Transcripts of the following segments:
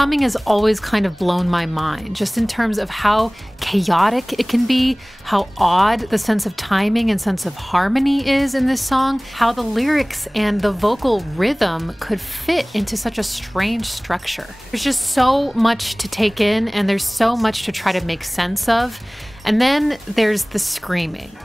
The has always kind of blown my mind, just in terms of how chaotic it can be, how odd the sense of timing and sense of harmony is in this song, how the lyrics and the vocal rhythm could fit into such a strange structure. There's just so much to take in, and there's so much to try to make sense of. And then there's the screaming.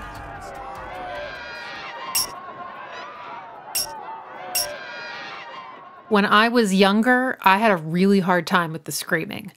When I was younger, I had a really hard time with the screaming.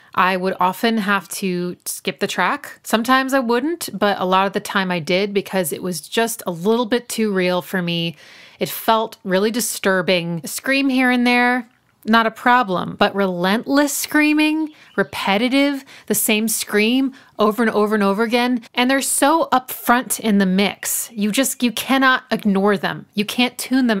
I would often have to skip the track. Sometimes I wouldn't, but a lot of the time I did because it was just a little bit too real for me. It felt really disturbing. A scream here and there, not a problem, but relentless screaming, repetitive, the same scream over and over and over again, and they're so upfront in the mix. You just you cannot ignore them. You can't tune them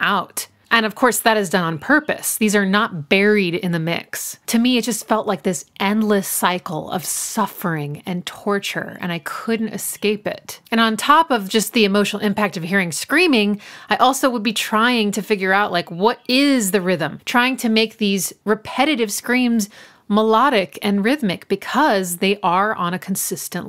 out. And of course, that is done on purpose. These are not buried in the mix. To me, it just felt like this endless cycle of suffering and torture, and I couldn't escape it. And on top of just the emotional impact of hearing screaming, I also would be trying to figure out, like, what is the rhythm? Trying to make these repetitive screams melodic and rhythmic because they are on a consistent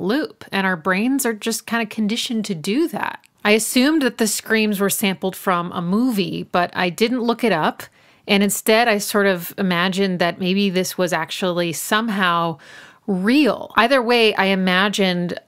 loop, and our brains are just kind of conditioned to do that. I assumed that the screams were sampled from a movie, but I didn't look it up. And instead, I sort of imagined that maybe this was actually somehow real. Either way, I imagined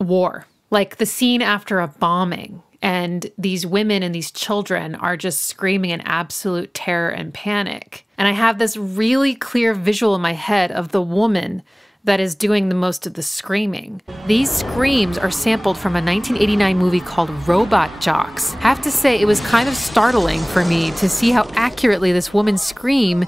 war, like the scene after a bombing. And these women and these children are just screaming in absolute terror and panic. And I have this really clear visual in my head of the woman that is doing the most of the screaming. These screams are sampled from a 1989 movie called Robot Jox. Have to say, it was kind of startling for me to see how accurately this woman's scream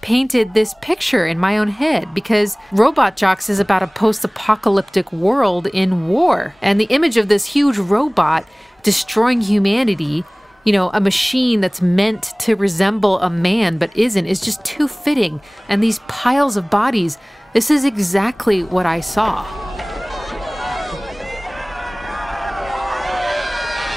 painted this picture in my own head because Robot Jox is about a post apocalyptic world in war. And the image of this huge robot destroying humanity you know, a machine that's meant to resemble a man but isn't is just too fitting. And these piles of bodies this is exactly what I saw.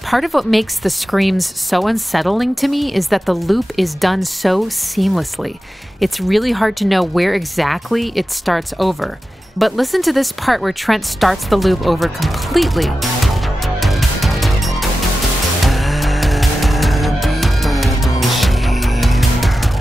Part of what makes the screams so unsettling to me is that the loop is done so seamlessly. It's really hard to know where exactly it starts over. But listen to this part where Trent starts the loop over completely.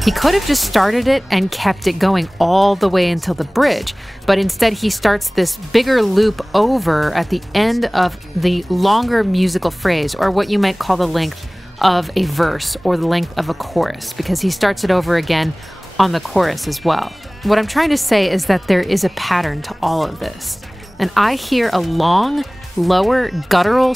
He could have just started it and kept it going all the way until the bridge, but instead he starts this bigger loop over at the end of the longer musical phrase, or what you might call the length of a verse or the length of a chorus, because he starts it over again on the chorus as well. What I'm trying to say is that there is a pattern to all of this. And I hear a long, lower guttural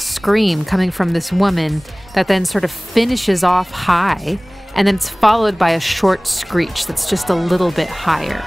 scream coming from this woman that then sort of finishes off high and then it's followed by a short screech that's just a little bit higher.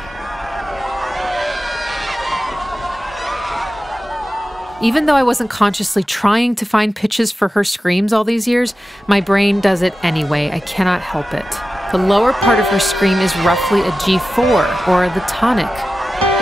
Even though I wasn't consciously trying to find pitches for her screams all these years, my brain does it anyway. I cannot help it. The lower part of her scream is roughly a G4 or the tonic.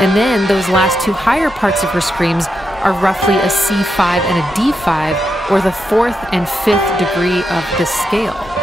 And then those last two higher parts of her screams are roughly a C5 and a D5 or the fourth and fifth degree of the scale.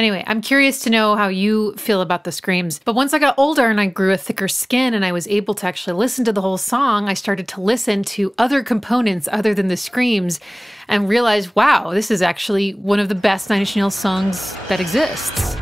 Anyway, I'm curious to know how you feel about the screams. But once I got older and I grew a thicker skin and I was able to actually listen to the whole song, I started to listen to other components other than the screams and realized, wow, this is actually one of the best Nine Inch Nails songs that exists.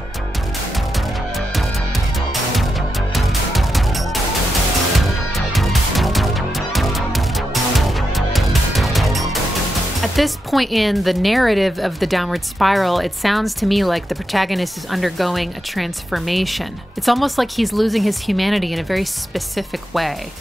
This point in the narrative of the downward spiral, it sounds to me like the protagonist is undergoing a transformation. It's almost like he's losing his humanity in a very specific way.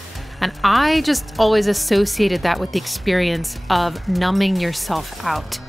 And I just always associated that with the experience of numbing yourself out.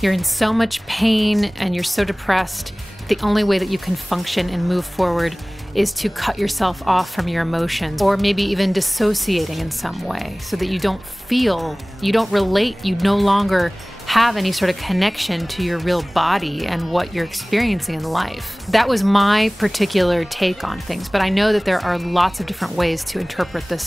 You're in so much pain and you're so depressed. The only way that you can function and move forward is to cut yourself off from your emotions or maybe even dissociating in some way so that you don't feel, you don't relate, you no longer have any sort of connection to your real body and what you're experiencing in life. That was my particular take on things, but I know that there are lots of different ways to interpret this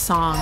song.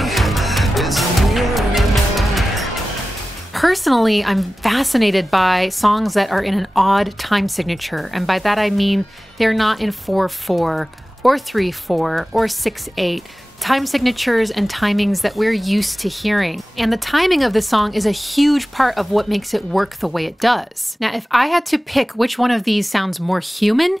Personally, I'm fascinated by songs that are in an odd time signature. And by that I mean they're not in 4 4 or 3 4 or 6 8 time signatures and timings that we're used to hearing. And the timing of the song is a huge part of what makes it work the way it does. Now, if I had to pick which one of these sounds more human,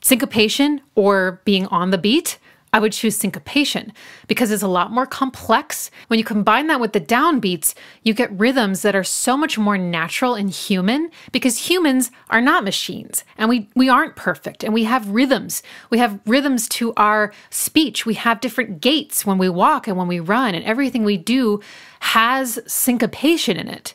syncopation or being on the beat, I would choose syncopation because it's a lot more complex. When you combine that with the downbeats, you get rhythms that are so much more natural and human because humans are not machines and we, we aren't perfect and we have rhythms. We have rhythms to our speech. We have different gaits when we walk and when we run, and everything we do has syncopation in it.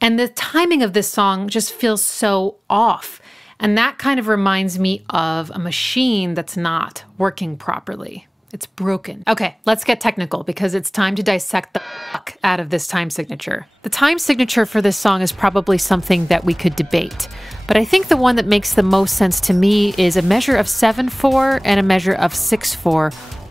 And the timing of this song just feels so off. And that kind of reminds me of a machine that's not working properly. It's broken. Okay, let's get technical because it's time to dissect the fuck out of this time signature. The time signature for this song is probably something that we could debate, but I think the one that makes the most sense to me is a measure of 7 4 and a measure of 6 4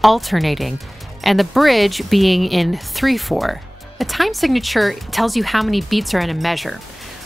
alternating, and the bridge being in 3 4. A time signature tells you how many beats are in a measure,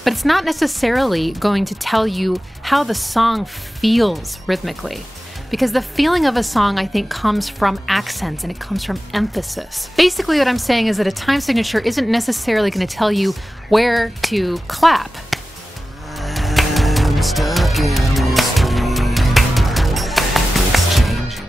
but it's not necessarily going to tell you how the song feels rhythmically because the feeling of a song, I think, comes from accents and it comes from emphasis. Basically, what I'm saying is that a time signature isn't necessarily going to tell you where to clap.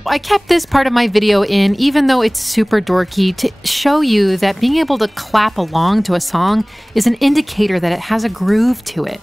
I kept this part of my video in, even though it's super dorky, to show you that being able to clap along to a song is an indicator that it has a groove to it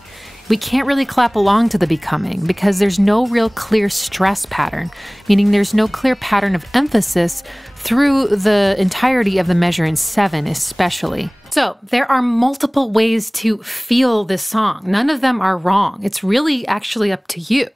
we can't really clap along to the becoming because there's no real clear stress pattern, meaning there's no clear pattern of emphasis through the entirety of the measure in seven, especially. So, there are multiple ways to feel this song. None of them are wrong. It's really actually up to you.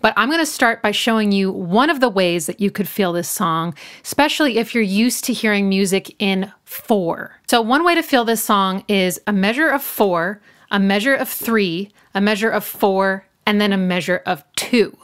But I'm going to start by showing you one of the ways that you could feel this song, especially if you're used to hearing music in four. So, one way to feel this song is a measure of four, a measure of three, a measure of four, and then a measure of two.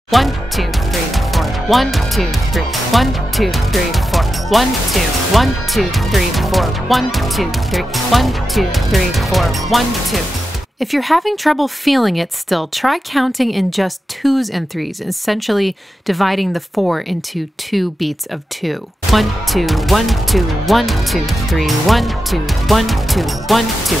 One, two, three, four. One, two, three. One, two, three, four. One, two, one, two, three, four. One, two, three. One, two, three, four. One, two. If you're having trouble feeling it still, try counting in just twos and threes, essentially dividing the four into two beats of two. One, two, one, two, one, two, three, one, two, one, two, one, two,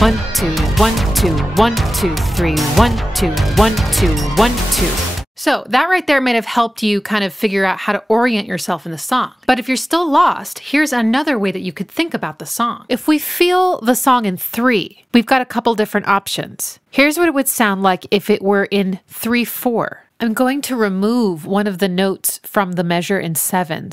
one, two, one, two, one, two, three, one, two, one, two, one, two. So, that right there might have helped you kind of figure out how to orient yourself in the song. But if you're still lost, here's another way that you could think about the song. If we feel the song in three, we've got a couple different options. Here's what it would sound like if it were in 3 4. I'm going to remove one of the notes from the measure in seven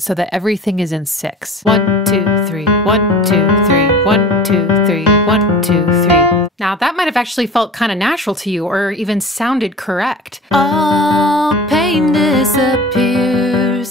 so that everything is in six. One, two, three, one, two, three, one, two, three, one, two, three. Now that might have actually felt kind of natural to you or even sounded correct. All pain disappears.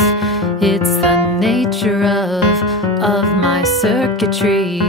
It's the nature of, of my circuitry.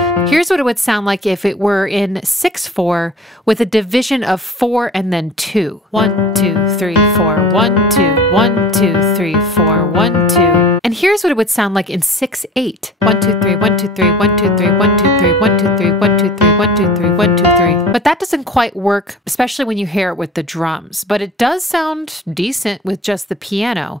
Here's what it would sound like if it were in 6 4 with a division of 4 and then 2. 1, 2, 3, 4, 1, 2, 1, 2, 3, 4, 1, 2. And here's what it would sound like in 6 8. 1, 2, 3, 1, 2, 3, 1, 2, 3, 1, 2, 3, 1, 2, 3, 1, 2, 3, 1, 2, 3, 1, 2, 3. But that doesn't quite work, especially when you hear it with the drums. But it does sound decent with just the piano.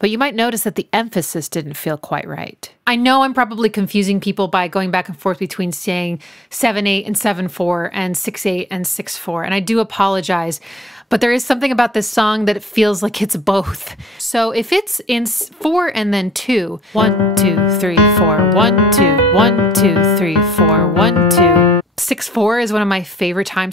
But you might notice that the emphasis didn't feel quite right. I know I'm probably confusing people by going back and forth between saying 7 8 and 7 4 and 6 8 and 6 4. And I do apologize. But there is something about this song that it feels like it's both. So if it's in four and then two, one, two, three, four, one, two, one, two, three, four, one, two. Six four is one of my favorite time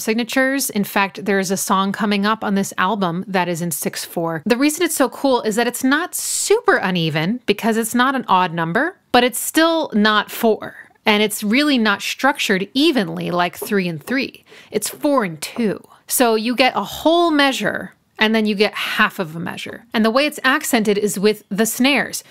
signatures. In fact, there is a song coming up on this album that is in six four. The reason it's so cool is that it's not super uneven because it's not an odd number, but it's still not four. And it's really not structured evenly like three and three. It's four and two. So you get a whole measure and then you get half of a measure. And the way it's accented is with the snares.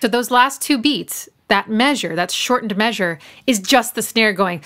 So those last two beats, that measure, that shortened measure, is just the snare going.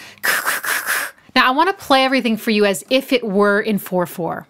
Now I want to play everything for you as if it were in 4 4.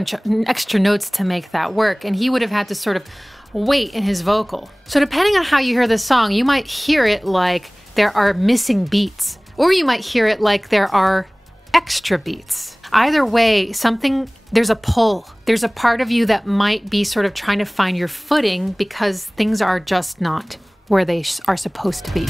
Bunch of extra notes to make that work. And he would have had to sort of wait in his vocal. So, depending on how you hear this song, you might hear it like there are missing beats, or you might hear it like there are extra beats. Either way, something, there's a pull. There's a part of you that might be sort of trying to find your footing because things are just not where they are supposed to be.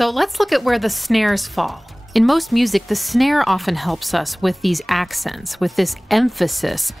So let's look at where the snares fall. In most music, the snare often helps us with these accents, with this emphasis.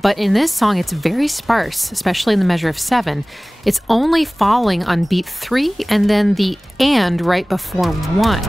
But in this song, it's very sparse, especially in the measure of seven. It's only falling on beat three and then the and right before one.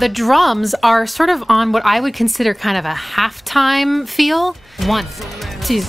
The drums are sort of on what I would consider kind of a halftime feel. One, two,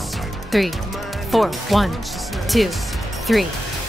three, four. One, two, three.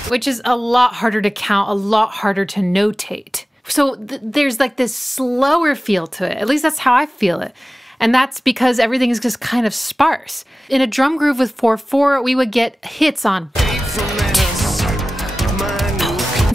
Which is a lot harder to count, a lot harder to notate. So th- there's like this slower feel to it. At least that's how I feel it. And that's because everything is just kind of sparse. In a drum groove with 4 4, we would get hits on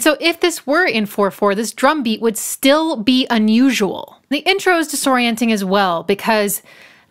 so if this were in 4-4, this drum beat would still be unusual. The intro is disorienting as well because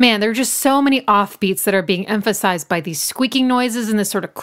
man, there are just so many offbeats that are being emphasized by these squeaking noises and this sort of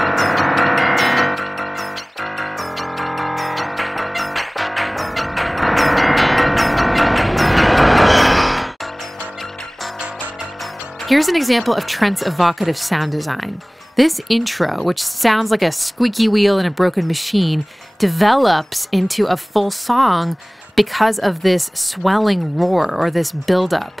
Here's an example of Trent's evocative sound design. This intro, which sounds like a squeaky wheel in a broken machine, develops into a full song because of this swelling roar or this buildup.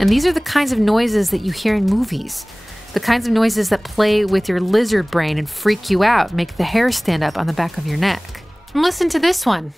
And these are the kinds of noises that you hear in movies. The kinds of noises that play with your lizard brain and freak you out, make the hair stand up on the back of your neck. Listen to this one.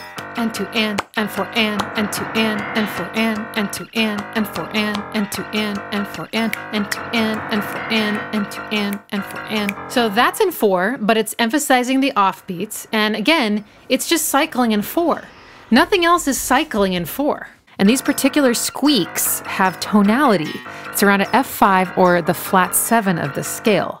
and to an and for an and to an and for an and to an and for an and to an and for an and to an and for an and to an and for an. So that's in four, but it's emphasizing the offbeats. And again, it's just cycling in four. Nothing else is cycling in four. And these particular squeaks have tonality. It's around an F5 or the flat 7 of the scale.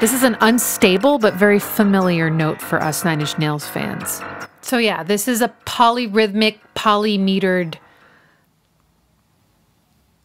This is an unstable but very familiar note for us Nine Inch Nails fans. So, yeah, this is a polyrhythmic, polymetered.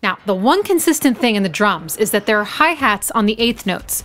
Now, the one consistent thing in the drums is that there are hi hats on the eighth notes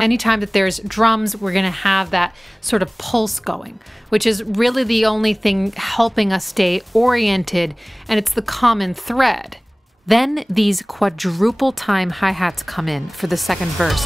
anytime that there's drums, we're going to have that sort of pulse going, which is really the only thing helping us stay oriented, and it's the common thread. Then these quadruple time hi hats come in for the second verse.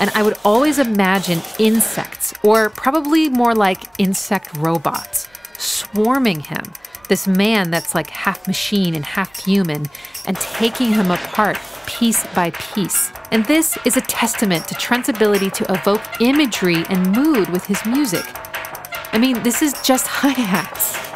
And I would always imagine insects, or probably more like insect robots swarming him, this man that's like half machine and half human, and taking him apart piece by piece. And this is a testament to Trent's ability to evoke imagery and mood with his music. I mean, this is just hi hats.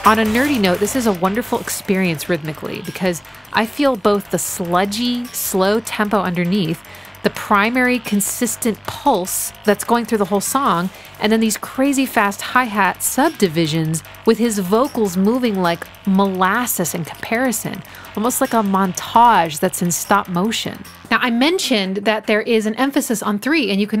On a nerdy note, this is a wonderful experience rhythmically because I feel both the sludgy, slow tempo underneath, the primary consistent pulse that's going through the whole song, and then these crazy fast hi hat subdivisions with his vocals moving like molasses in comparison, almost like a montage that's in stop motion. Now, I mentioned that there is an emphasis on three, and you can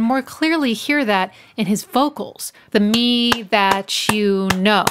more clearly hear that in his vocals the me that you know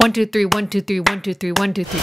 One, two, three, one, two, three, one, two, three, one, two, three.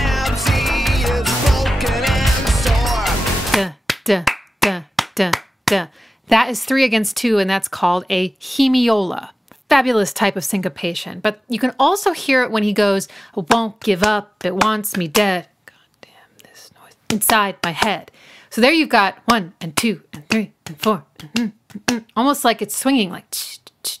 Duh, duh, duh, duh, duh. That is three against two, and that's called a hemiola. Fabulous type of syncopation. But you can also hear it when he goes, I won't give up, it wants me dead. God damn this noise inside my head. So there you've got one and two and three and four. and mm, mm, mm. Almost like it's swinging like it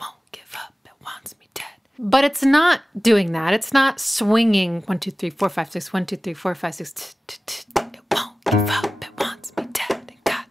won't give up, it wants me dead. But it's not doing that. It's not swinging one, two, three, four, five, six, one, two, three, four, five, six. It won't give up, it wants me dead. And god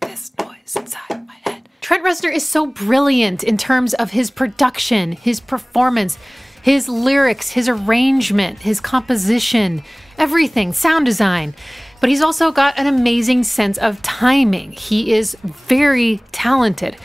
this noise inside my head. Trent Reznor is so brilliant in terms of his production, his performance, his lyrics, his arrangement, his composition, everything, sound design. But he's also got an amazing sense of timing. He is very talented.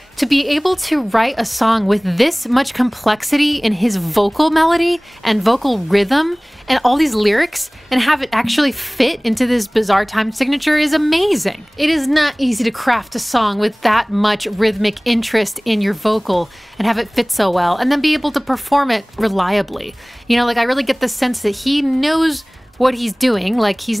To be able to write a song with this much complexity in his vocal melody and vocal rhythm and all these lyrics and have it actually fit into this bizarre time signature is amazing. It is not easy to craft a song with that much rhythmic interest in your vocal and have it fit so well and then be able to perform it reliably. You know, like I really get the sense that he knows what he's doing, like he's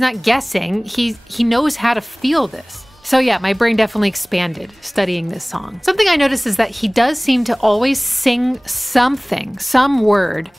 not guessing. He he knows how to feel this. So yeah, my brain definitely expanded studying this song. Something I noticed is that he does seem to always sing something, some word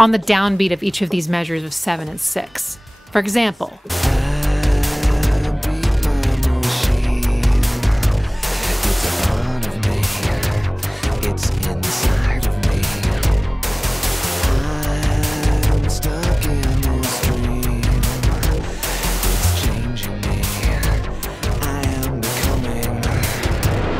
on the downbeat of each of these measures of 7 and 6. For example,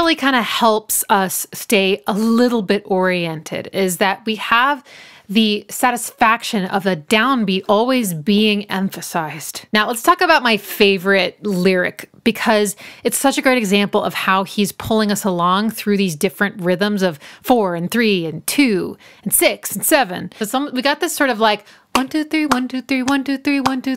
really kind of helps us stay a little bit oriented is that we have the satisfaction of a downbeat always being emphasized. Now, let's talk about my favorite lyric because it's such a great example of how he's pulling us along through these different rhythms of four and three and two and six and seven. So some, we got this sort of like one, two, three, one, two, three, one, two, three, one, two,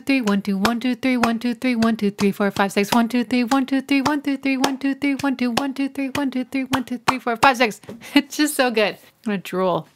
three, one, two, one, two, three, one, two, three, one, two, three, four, five, six, one, two, three, one, two, three, one, two, three, one, two, three, one, two, one, two, three, one, two, three, one, two, three, four, five, six. It's just so good. I'm gonna drool.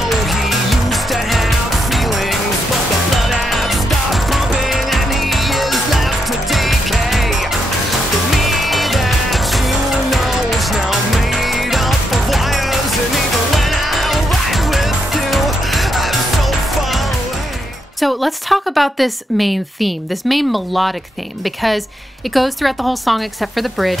So let's talk about this main theme, this main melodic theme, because it goes throughout the whole song except for the bridge.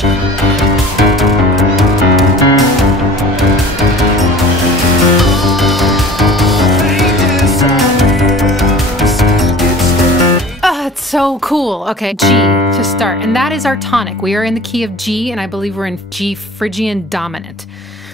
It's so cool. Okay, G to start. And that is our tonic. We are in the key of G, and I believe we're in G Phrygian dominant.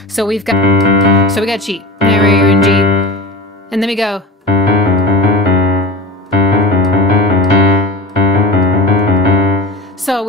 So we've got, so we got G. There we're in G. And then we go.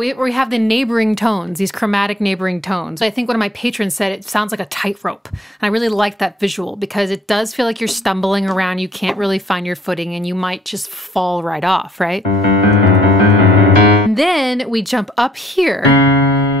We, we have the neighboring tones, these chromatic neighboring tones. I think one of my patrons said it sounds like a tightrope. And I really like that visual because it does feel like you're stumbling around, you can't really find your footing, and you might just fall right off, right? And then we jump up here,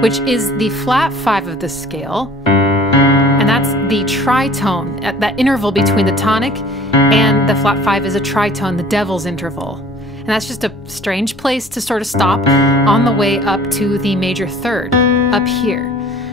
which is the flat five of the scale. And that's the tritone. That interval between the tonic and the flat five is a tritone, the devil's interval. And that's just a strange place to sort of stop on the way up to the major third, up here.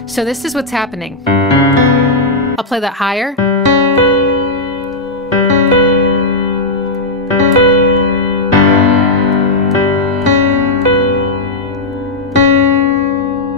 So this is what's happening. I'll play that higher.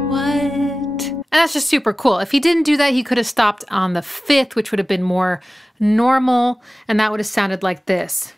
What? And that's just super cool. If he didn't do that, he could have stopped on the fifth, which would have been more normal, and that would have sounded like this.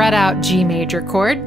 Spread out G major chord,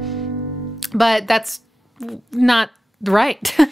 but that's not right.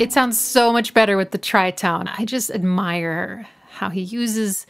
It sounds so much better with the tritone. I just admire how he uses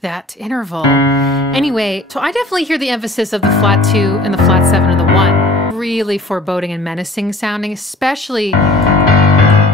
that interval. Anyway, so I definitely hear the emphasis of the flat two and the flat seven and the one. Really foreboding and menacing sounding, especially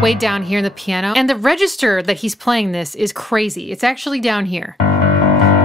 way down here in the piano. And the register that he's playing this is crazy. It's actually down here.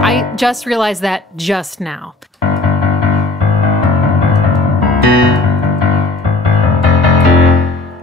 I just realized that just now.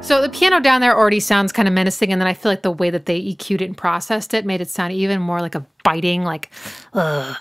So the piano down there already sounds kind of menacing, and then I feel like the way that they EQ'd it and processed it made it sound even more like a biting, like, ugh.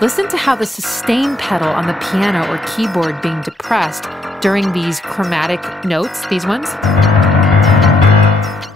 Listen to how the sustain pedal on the piano or keyboard being depressed during these chromatic notes, these ones.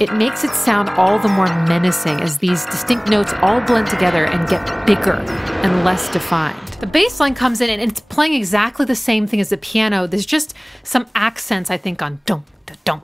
It makes it sound all the more menacing as these distinct notes all blend together and get bigger and less defined. The bass line comes in and it's playing exactly the same thing as the piano. There's just some accents, I think, on don't, don't,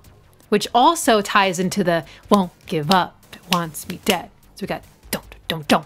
which also ties into the won't give up, wants me dead. So we got don't, don't, don't.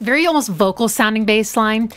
Very almost vocal sounding bass line.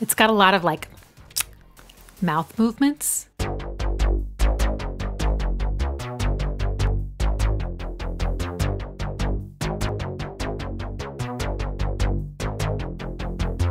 It's got a lot of like mouth movements.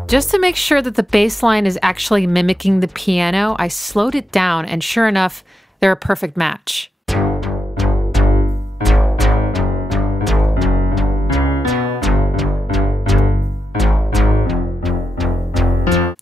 Just to make sure that the bass line is actually mimicking the piano, I slowed it down, and sure enough, they're a perfect match.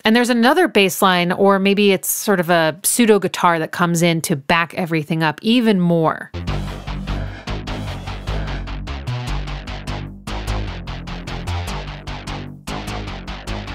And there's another bass line, or maybe it's sort of a pseudo guitar that comes in to back everything up even more.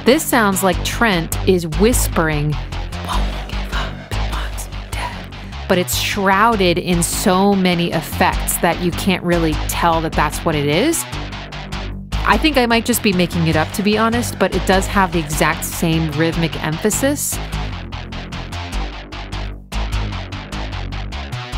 This sounds like Trent is whispering, but it's shrouded in so many effects that you can't really tell that that's what it is. I think I might just be making it up to be honest, but it does have the exact same rhythmic emphasis.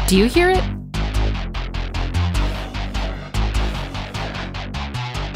Do you hear it?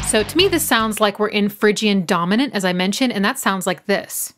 So to me, this sounds like we're in Phrygian dominant, as I mentioned, and that sounds like this.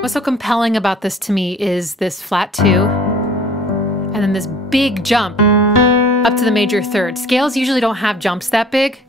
What's so compelling about this to me is this flat two, and then this big jump up to the major third. Scales usually don't have jumps that big.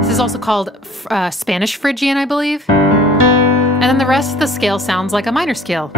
This is also called uh, Spanish Phrygian, I believe. And then the rest of the scale sounds like a minor scale.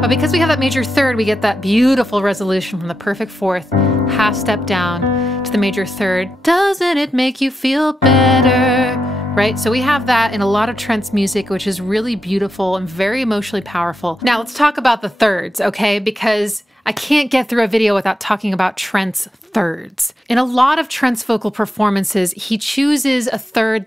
But because we have that major third, we get that beautiful resolution from the perfect fourth, half step down to the major third. Doesn't it make you feel better? Right? So we have that in a lot of Trent's music, which is really beautiful and very emotionally powerful. Now let's talk about the thirds, okay? Because I can't get through a video without talking about Trent's thirds. In a lot of Trent's vocal performances, he chooses a third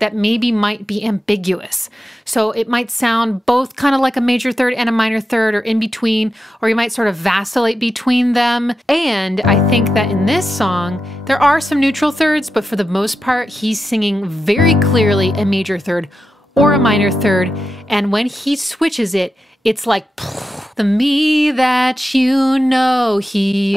that maybe might be ambiguous. So it might sound both kind of like a major third and a minor third or in between, or you might sort of vacillate between them. And I think that in this song, there are some neutral thirds, but for the most part, he's singing very clearly a major third or a minor third. And when he switches it, it's like the me that you know. He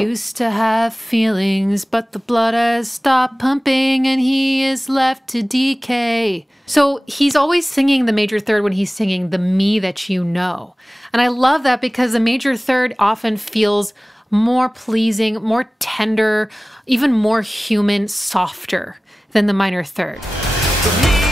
used to have feelings, but the blood has stopped pumping and he is left to decay. So he's always singing the major third when he's singing the me that you know. And I love that because the major third often feels more pleasing, more tender, even more human, softer than the minor third. try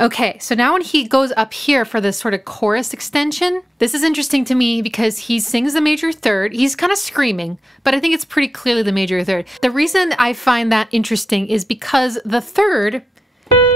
Okay, so now when he goes up here for this sort of chorus extension, this is interesting to me because he sings the major third. He's kind of screaming, but I think it's pretty clearly the major third. The reason I find that interesting is because the third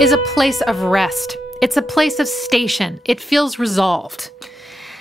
is a place of rest. It's a place of station. It feels resolved.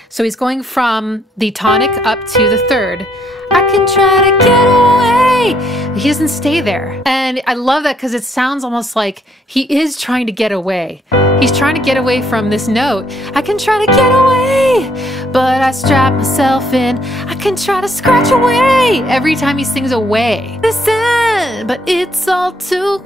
So he's going from the tonic up to the third. I can try to get away. He doesn't stay there. And I love that because it sounds almost like he is trying to get away. He's trying to get away from this note. I can try to get away, but I strap myself in. I can try to scratch away every time he sings away. Listen, but it's all too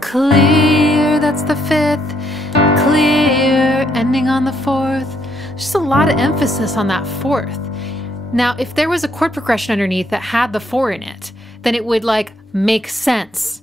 clear. That's the fifth. Clear, ending on the fourth. Just a lot of emphasis on that fourth. Now, if there was a chord progression underneath that had the four in it, then it would like make sense.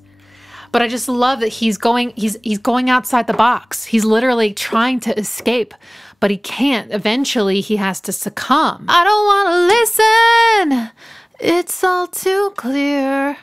But I just love that he's going he's he's going outside the box. He's literally trying to escape, but he can't. Eventually he has to succumb. I don't want to listen. It's all too clear.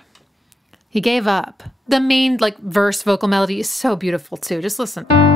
He gave up. The main like verse vocal melody is so beautiful too. Just listen.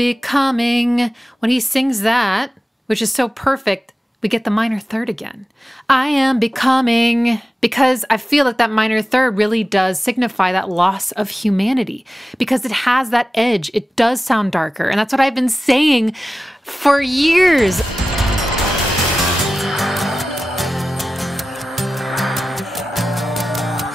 Becoming. When he sings that, which is so perfect, we get the minor third again. I am becoming, because I feel that that minor third really does signify that loss of humanity, because it has that edge. It does sound darker. And that's what I've been saying for years.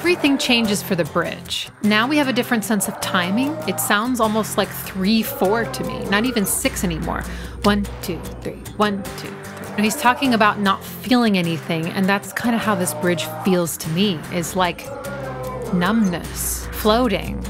Everything changes for the bridge. Now we have a different sense of timing. It sounds almost like 3 4 to me, not even 6 anymore. One, two, three, one, two, three. And he's talking about not feeling anything, and that's kind of how this bridge feels to me is like numbness, floating,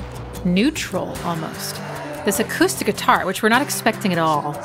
neutral almost. This acoustic guitar, which we're not expecting at all,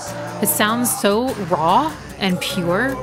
it sounds so raw and pure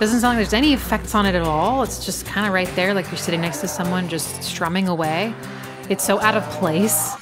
doesn't sound like there's any effects on it at all. It's just kind of right there, like you're sitting next to someone just strumming away. It's so out of place,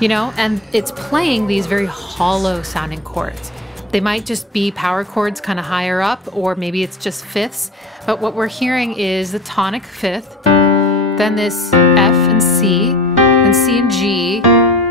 you know? And it's playing these very hollow sounding chords. They might just be power chords kind of higher up, or maybe it's just fifths. But what we're hearing is the tonic fifth, then this F and C, then C and G,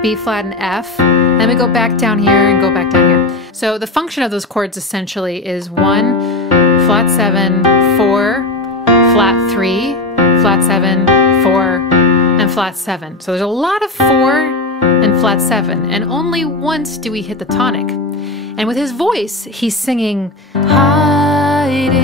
B flat and F. Then we go back down here and go back down here. So the function of those chords essentially is one, flat seven, four, flat three, flat seven, four, and flat seven. So there's a lot of four and flat seven, and only once do we hit the tonic. And with his voice, he's singing, hiding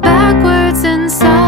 backwards inside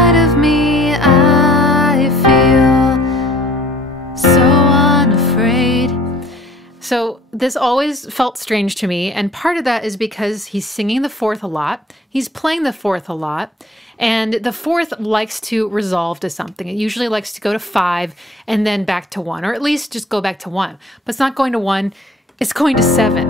So this always felt strange to me. And part of that is because he's singing the fourth a lot, he's playing the fourth a lot. And the fourth likes to resolve to something. It usually likes to go to five and then back to one, or at least just go back to one. But it's not going to one, it's going to seven.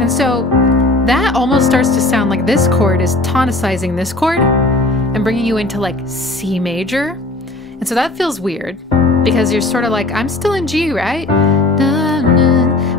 And so that almost starts to sound like this chord is tonicizing this chord and bringing you into like C major. And so that feels weird because you're sort of like, I'm still in G, right?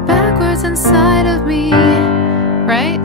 Backwards inside of me, right?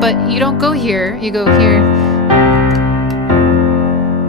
But you don't go here, you go here.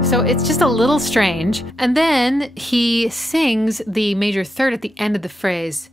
So it's just a little strange. And then he sings the major third at the end of the phrase.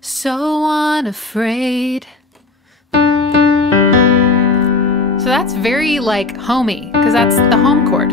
So unafraid. So that's very like homey, because that's the home chord.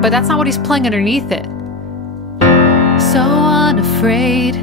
But that's not what he's playing underneath it so unafraid.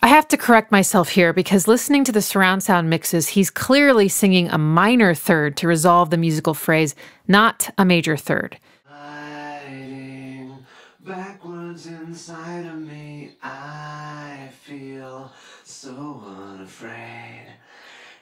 I have to correct myself here because listening to the surround sound mixes, he's clearly singing a minor third to resolve the musical phrase, not a major third. Hiding backwards inside of me, I feel so unafraid.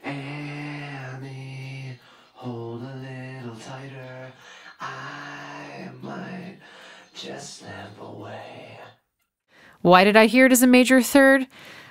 Annie, just slip away. Why did I hear it as a major third?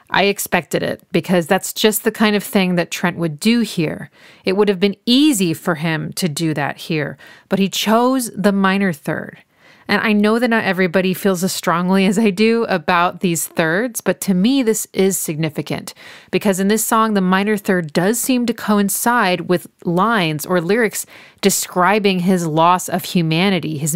I expected it because that's just the kind of thing that Trent would do here. It would have been easy for him to do that here, but he chose the minor third. And I know that not everybody feels as strongly as I do about these thirds, but to me, this is significant because in this song, the minor third does seem to coincide with lines or lyrics describing his loss of humanity, his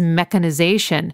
mechanization.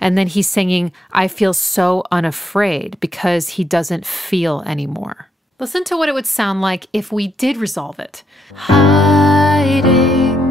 And then he's singing, I feel so unafraid because he doesn't feel anymore. Listen to what it would sound like if we did resolve it. Hiding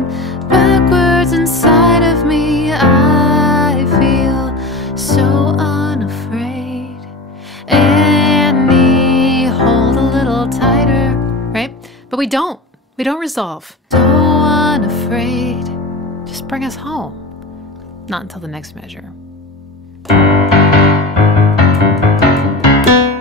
But we don't. We don't resolve. So unafraid. Just bring us home. Not until the next measure.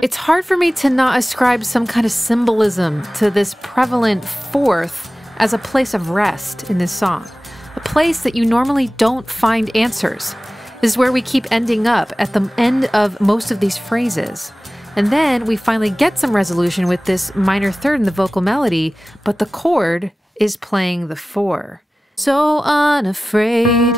It's hard for me to not ascribe some kind of symbolism to this prevalent fourth as a place of rest in this song, a place that you normally don't find answers. This is where we keep ending up at the end of most of these phrases. And then we finally get some resolution with this minor third in the vocal melody, but the chord is playing the four. So unafraid,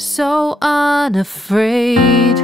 so unafraid.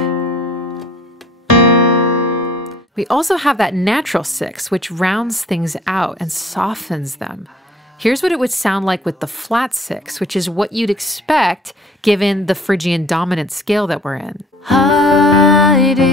We also have that natural six, which rounds things out and softens them. Here's what it would sound like with the flat six, which is what you'd expect given the Phrygian dominant scale that we're in. Hiding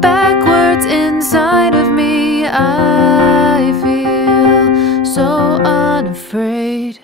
backwards inside of me, I feel so unafraid.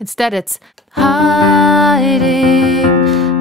Instead, it's hiding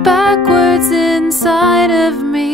backwards inside of me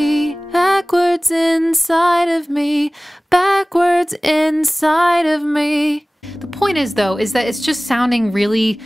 backwards inside of me, backwards inside of me. The point is, though, is that it's just sounding really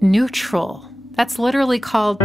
neutral. That's literally called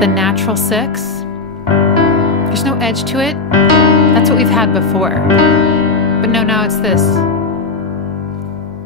the natural six. There's no edge to it. That's what we've had before. But no, now it's this.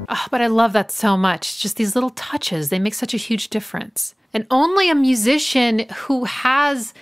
Oh, but I love that so much. Just these little touches, they make such a huge difference. And only a musician who has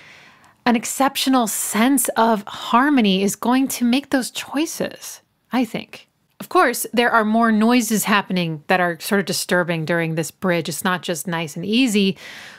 an exceptional sense of harmony is going to make those choices, I think. Of course, there are more noises happening that are sort of disturbing during this bridge. It's not just nice and easy.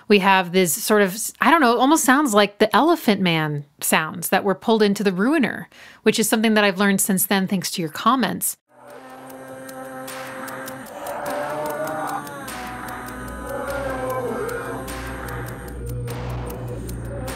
We have this sort of, I don't know, almost sounds like the Elephant Man sounds that were pulled into the Ruiner, which is something that I've learned since then, thanks to your comments.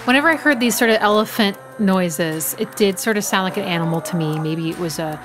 Whenever I heard these sort of elephant noises, it did sort of sound like an animal to me. Maybe it was a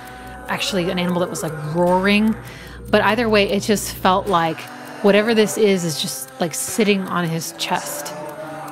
actually an animal that was like roaring, but either way, it just felt like whatever this is is just like sitting on his chest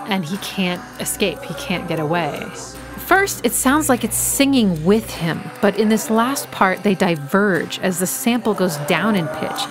and he can't escape. He can't get away. First, it sounds like it's singing with him, but in this last part, they diverge as the sample goes down in pitch.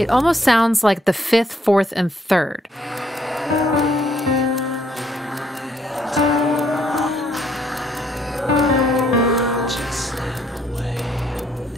It almost sounds like the fifth, fourth, and third.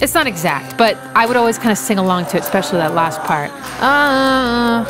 It's not exact, but I would always kind of sing along to it, especially that last part. Uh,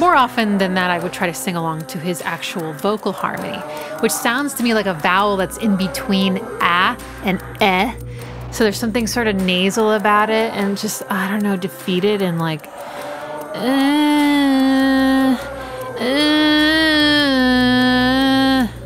more often than that, I would try to sing along to his actual vocal harmony, which sounds to me like a vowel that's in between a and eh so there's something sort of nasal about it and just, I don't know, defeated and like, uh, uh,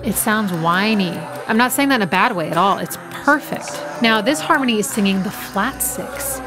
it sounds whiny. I'm not saying that in a bad way at all. It's perfect. Now, this harmony is singing the flat six.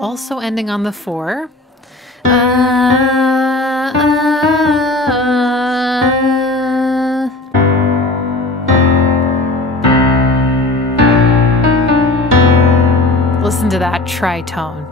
Also ending on the four. listen to that tritone.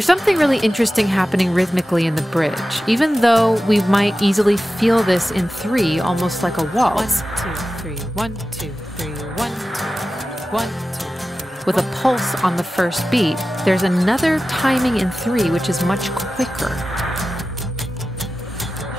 There's something really interesting happening rhythmically in the bridge, even though we might easily feel this in three, almost like a waltz. One, two, three, one, two, three, one, two, one, two. With a pulse on the first beat, there's another timing in three which is much quicker.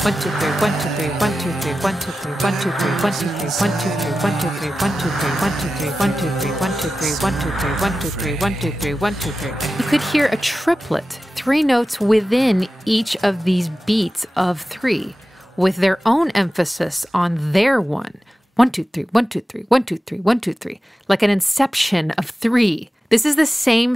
One two three, one two three, one two three, one two three, one two three, one two three, one two three, one two three, one two three, one two three, one two three, one two three, one two three, one two three, one two three, one two three. You could hear a triplet, three notes within each of these beats of three, with their own emphasis on their one. One, two, three, one, two, three, one, two, three, one, two, three, like an inception of three. This is the same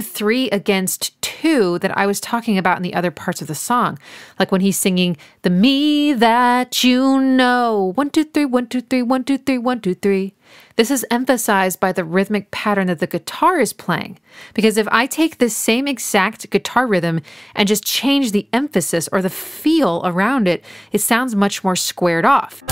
three against two that I was talking about in the other parts of the song. Like when he's singing, The me that you know. One, two, three, one, two, three, one, two, three, one, two, three. This is emphasized by the rhythmic pattern that the guitar is playing. Because if I take this same exact guitar rhythm and just change the emphasis or the feel around it, it sounds much more squared off.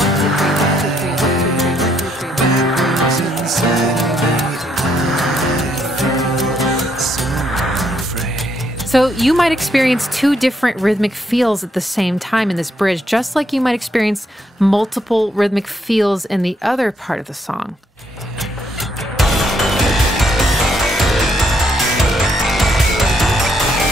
So you might experience two different rhythmic feels at the same time in this bridge, just like you might experience multiple rhythmic feels in the other part of the song.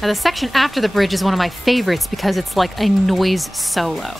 Now, the section after the bridge is one of my favorites because it's like a noise solo.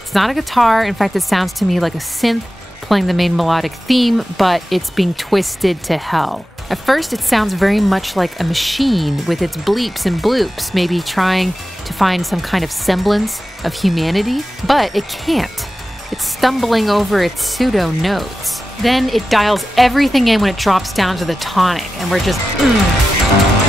It's not a guitar, in fact, it sounds to me like a synth playing the main melodic theme, but it's being twisted to hell. At first, it sounds very much like a machine with its bleeps and bloops, maybe trying to find some kind of semblance of humanity, but it can't. It's stumbling over its pseudo notes. Then it dials everything in when it drops down to the tonic, and we're just. Mm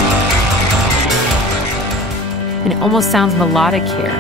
and it almost sounds melodic here.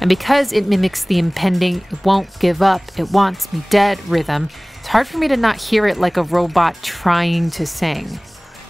And because it mimics the impending, it won't give up, it wants me dead rhythm, it's hard for me to not hear it like a robot trying to sing.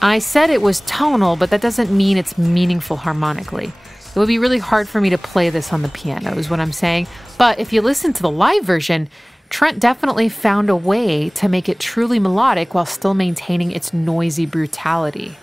I said it was tonal, but that doesn't mean it's meaningful harmonically. It would be really hard for me to play this on the piano, is what I'm saying. But if you listen to the live version, Trent definitely found a way to make it truly melodic while still maintaining its noisy brutality.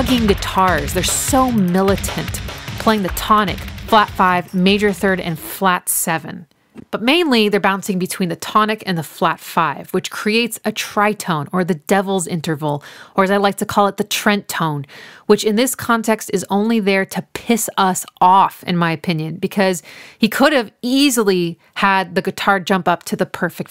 Chugging guitars. They're so militant, playing the tonic, flat five, major third, and flat seven. But mainly, they're bouncing between the tonic and the flat five, which creates a tritone or the devil's interval, or as I like to call it, the Trent tone, which in this context is only there to piss us off, in my opinion, because he could have easily had the guitar jump up to the perfect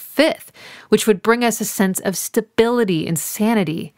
fifth, which would bring us a sense of stability and sanity.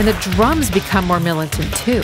And the drums become more militant too.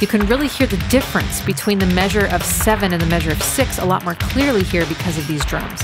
You can really hear the difference between the measure of seven and the measure of six a lot more clearly here because of these drums.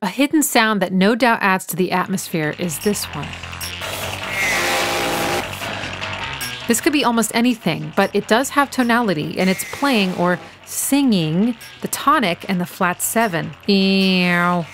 A hidden sound that no doubt adds to the atmosphere is this one. This could be almost anything, but it does have tonality and it's playing or singing the tonic and the flat seven. Ew.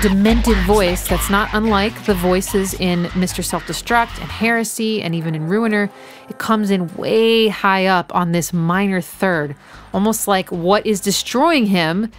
Demented voice that's not unlike the voices in Mr. Self Destruct and Heresy and even in Ruiner. It comes in way high up on this minor third, almost like what is destroying him,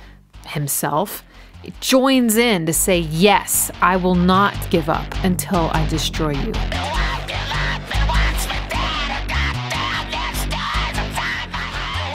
himself, it joins in to say, Yes, I will not give up until I destroy you.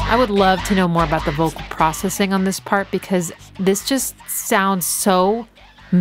I would love to know more about the vocal processing on this part because this just sounds so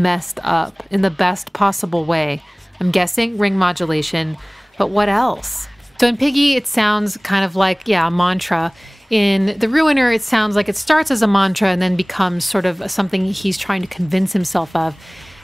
messed up in the best possible way. I'm guessing ring modulation, but what else? So in Piggy, it sounds kind of like, yeah, a mantra. In The Ruiner, it sounds like it starts as a mantra and then becomes sort of something he's trying to convince himself of.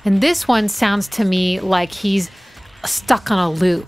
And this one sounds to me like he's stuck on a loop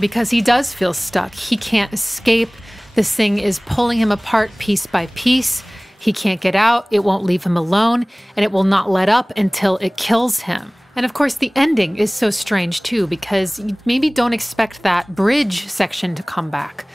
because he does feel stuck. He can't escape. This thing is pulling him apart piece by piece. He can't get out, it won't leave him alone, and it will not let up until it kills him. And of course, the ending is so strange too, because you maybe don't expect that bridge section to come back.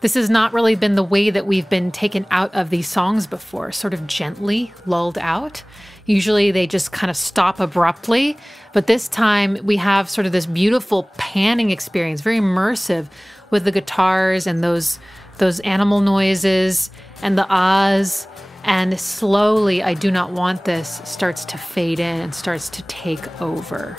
This has not really been the way that we've been taken out of these songs before, sort of gently lulled out. Usually they just kind of stop abruptly, but this time we have sort of this beautiful panning experience, very immersive with the guitars and those those animal noises and the ahs. And slowly, I do not want this starts to fade in and starts to take over.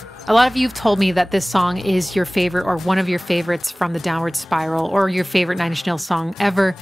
A lot of you have told me that this song is your favorite or one of your favorites from the Downward Spiral or your favorite Nine Inch Nails song ever,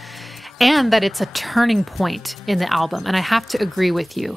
and that it's a turning point in the album. And I have to agree with you.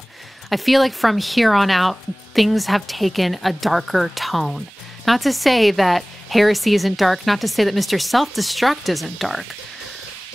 I feel like from here on out, things have taken a darker tone. Not to say that Heresy isn't dark, not to say that Mr. Self Destruct isn't dark,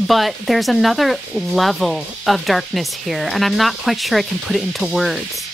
but there's another level of darkness here, and I'm not quite sure I can put it into words.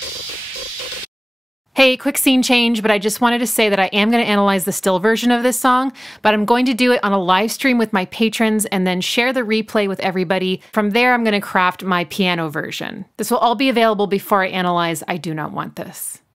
Hey, quick scene change, but I just wanted to say that I am going to analyze the still version of this song, but I'm going to do it on a live stream with my patrons and then share the replay with everybody. From there, I'm going to craft my piano version. This will all be available before I analyze I Do Not Want This.